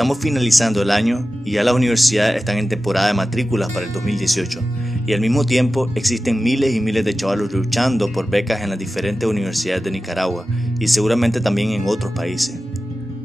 estamos finalizando el año y ya las universidades están en temporada de matrículas para el 2018 y al mismo tiempo existen miles y miles de chavalos luchando por becas en las diferentes universidades de Nicaragua y seguramente también en otros países.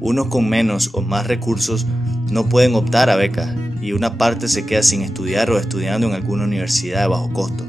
Unos con menos o más recursos no pueden optar a becas y una parte se queda sin estudiar o estudiando en alguna universidad de bajo costo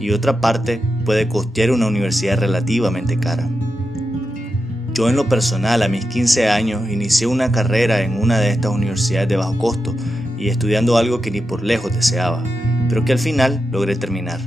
y otra parte puede costear una universidad relativamente cara. Yo en lo personal a mis 15 años inicié una carrera en una de estas universidades de bajo costo y estudiando algo que ni por lejos deseaba, pero que al final logré terminar.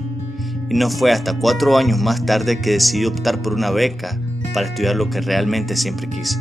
Y no fue hasta cuatro años más tarde que decidí optar por una beca para estudiar lo que realmente siempre quise.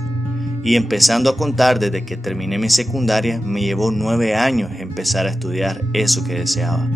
Y empezando a contar desde que terminé mi secundaria, me llevó nueve años empezar a estudiar eso que deseaba.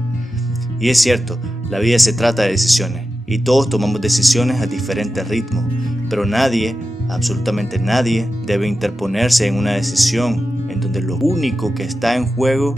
Y es cierto, la vida se trata de decisiones, y todos tomamos decisiones a diferentes ritmos, pero nadie Absolutamente nadie debe interponerse en una decisión en donde lo único que está en juego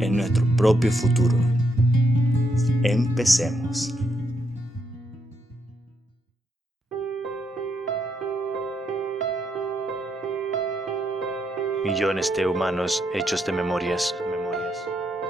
es nuestro propio futuro. Empecemos. Millones de humanos hechos de memorias, memorias,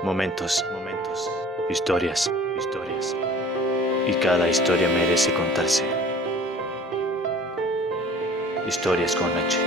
momentos, momentos, historias, historias. Y cada historia merece contarse. Historias con H.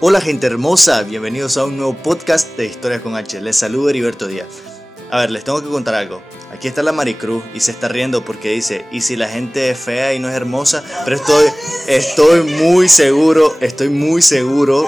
Hola gente hermosa, bienvenidos a un nuevo podcast de Historias con H. Les saludo Heriberto Díaz. A ver, les tengo que contar algo. Aquí está la Maricruz y se está riendo porque dice, ¿y si la gente es fea y no es hermosa? Pero estoy, estoy muy seguro, estoy muy seguro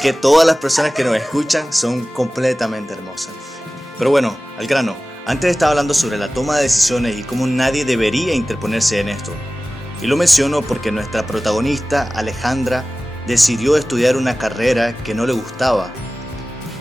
que todas las personas que nos escuchan son completamente hermosas. Pero bueno, al grano. Antes estaba hablando sobre la toma de decisiones y cómo nadie debería interponerse en esto. Y lo menciono porque nuestra protagonista, Alejandra, decidió estudiar una carrera que no le gustaba.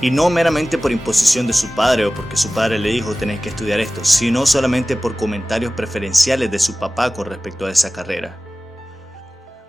Y no meramente por imposición de su padre o porque su padre le dijo tenés que estudiar esto, sino solamente por comentarios preferenciales de su papá con respecto a esa carrera.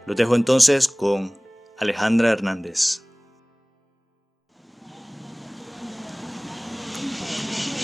Lo dejo entonces con Alejandra Hernández.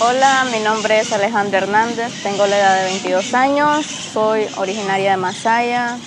Hola, mi nombre es Alejandra Hernández, tengo la edad de 22 años, soy originaria de Masaya.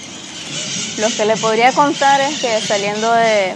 Lo que le podría contar es que saliendo de,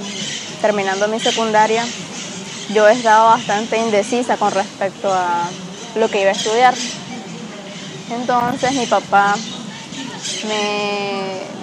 terminando mi secundaria, yo he estado bastante indecisa con respecto a lo que iba a estudiar. Entonces mi papá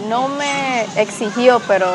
no me exigió, pero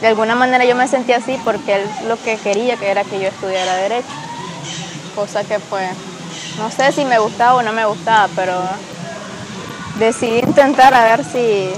de alguna manera yo me sentí así porque él lo que quería que era que yo estudiara derecho cosa que pues no sé si me gustaba o no me gustaba, pero decidí intentar a ver si,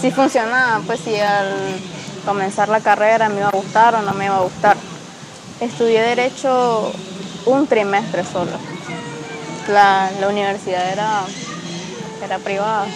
si funcionaba, pues si al comenzar la carrera me iba a gustar o no me iba a gustar. Estudié derecho un trimestre solo. La, universidad era, era privada.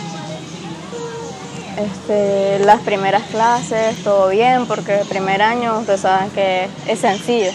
Este, las primeras clases, todo bien, porque el primer año ustedes saben que es sencillo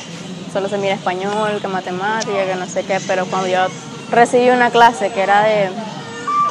solo se mira español, que matemática, que no sé qué, pero cuando yo recibí una clase que era de,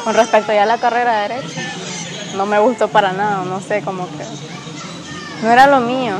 con respecto ya a la carrera de Derecho, no me gustó para nada, no sé, como que no era lo mío,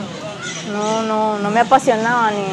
no, no, no me apasionaba ni,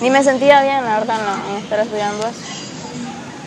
ni me sentía bien, la verdad, en estar estudiando eso.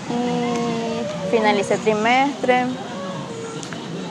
Y finalicé trimestre,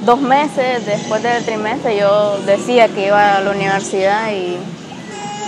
dos meses después del trimestre yo decía que iba a la universidad y,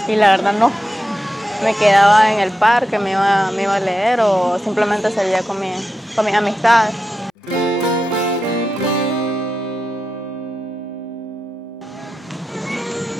y la verdad no, me quedaba en el parque, me iba, me iba a leer o simplemente salía con, mi, con mis amistades.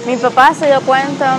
Mi papá se dio cuenta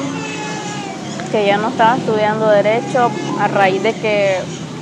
que ya no estaba estudiando derecho a raíz de que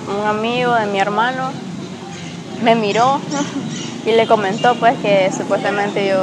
un amigo de mi hermano me miró y le comentó pues que supuestamente yo,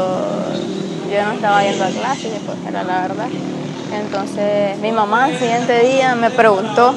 yo no estaba yendo a clase pues era la verdad. Entonces mi mamá el siguiente día me preguntó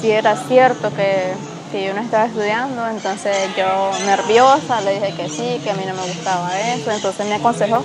si era cierto que, yo no estaba estudiando, entonces yo nerviosa le dije que sí, que a mí no me gustaba eso, entonces me aconsejó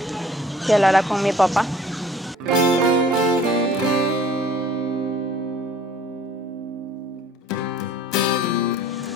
que hablara con mi papá.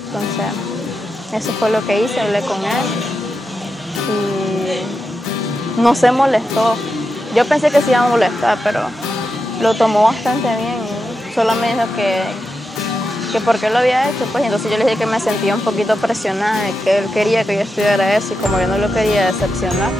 Entonces, eso fue lo que hice, hablé con él y no se molestó, yo pensé que se iba a molestar, pero lo tomó bastante bien. Solo me dijo que, que por qué lo había hecho, pues entonces yo le dije que me sentía un poquito presionada, que él quería que yo estudiara eso y como yo no lo quería decepcionar.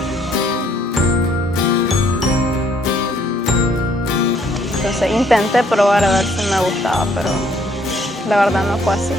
Entonces intenté probar a ver si me gustaba, pero la verdad no fue así.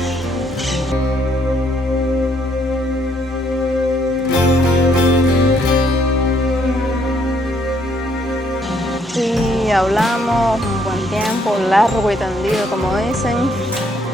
Hablamos un buen tiempo, largo y tendido, como dicen.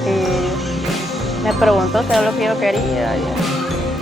Y me preguntó qué era lo que yo quería.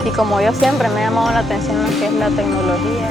Y, como yo siempre me ha llamado la atención lo que es la tecnología,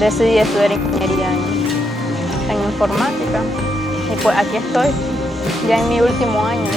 decidí estudiar ingeniería en, informática. Y pues aquí estoy, ya en mi último año.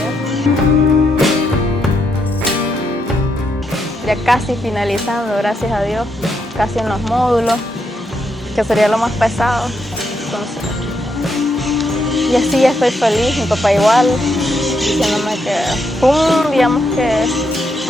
Ya, ya casi finalizando, gracias a Dios, casi en los módulos, que sería lo más pesado. Entonces, y así estoy feliz, mi papá igual, diciéndome que fue un, digamos que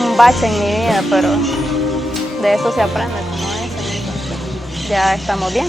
un bache en mi vida, pero de eso se aprende, como dicen, entonces ya estamos bien.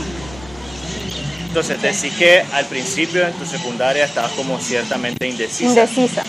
Entonces, decís que al principio en tu secundaria estabas como ciertamente indecisa. Indecisa,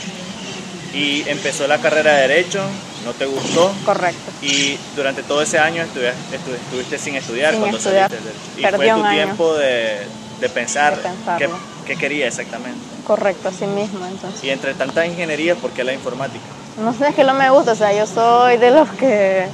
Y empezó la carrera de Derecho, no te gustó. correcto. Y durante todo ese año estuvi- estu- estuviste sin estudiar Sin cuando estudiar. saliste Y Perdí fue tu año. tiempo de, de pensar qué, qué quería exactamente. Correcto, así mismo, entonces. Y entre tantas ingenierías, ¿por qué la informática? No sé, es que no me gusta, o sea, yo soy de los que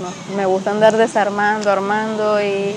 no, me gusta andar desarmando, armando y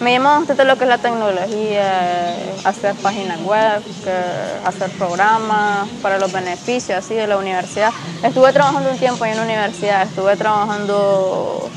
me llama bastante lo que es la tecnología, hacer páginas web, hacer programas para los beneficios así de la universidad. Estuve trabajando un tiempo en la universidad, estuve trabajando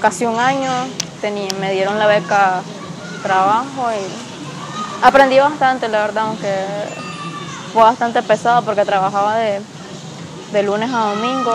casi un año, tenía, me dieron la beca trabajo y aprendí bastante, la verdad, aunque fue bastante pesado porque trabajaba de, de lunes a domingo,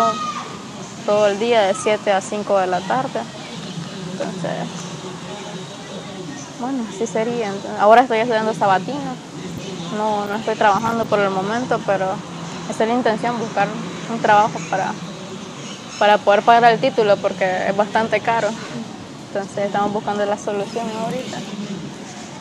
todo el día, de 7 a 5 de la tarde. Entonces, bueno, así sería. Entonces, ahora estoy estudiando sabatino, no, no estoy trabajando por el momento, pero esa es la intención, buscar un trabajo para, para poder pagar el título porque es bastante caro. Entonces estamos buscando la solución ahorita.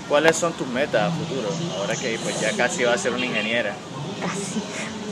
¿Cuáles son tus metas a futuro? Ahora que pues, ya casi vas a ser una ingeniera. casi.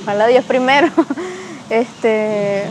Ojalá Dios primero. Este,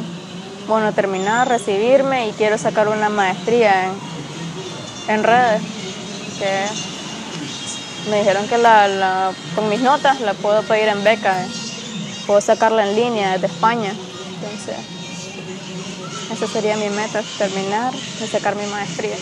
bueno, terminar, recibirme y quiero sacar una maestría en, en redes. Que me dijeron que la, la- con mis notas la puedo pedir en beca. eh. Puedo sacarla en línea desde España. Entonces, esa sería mi meta, terminar y sacar mi maestría.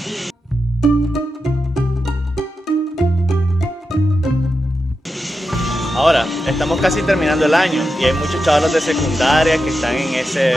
Ahora, estamos casi terminando el año y hay muchos chavalos de secundaria que están en ese,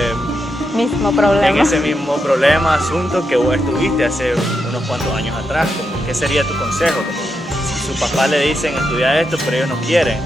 Mismo en problema. ese mismo problema, asunto que vos estuviste hace unos cuantos años atrás. Como, ¿Qué sería tu consejo? Como, si su papá le dicen estudia esto, pero ellos no quieren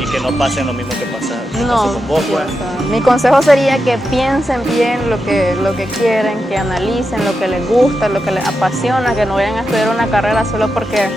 y que no pasen lo mismo que pasa, que No, con vos, pues. mi consejo sería que piensen bien lo que, lo que quieren, que analicen lo que les gusta, lo que les apasiona, que no vayan a estudiar una carrera solo porque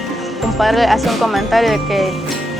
un padre hace un comentario de que,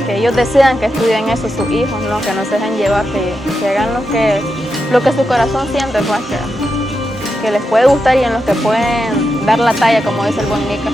que ellos desean que estudien eso sus hijos, ¿no? que no se dejen llevar, que, que hagan lo que, lo que su corazón siente, pues, que, que les puede gustar y en los que pueden dar la talla, como dice el buen Nica.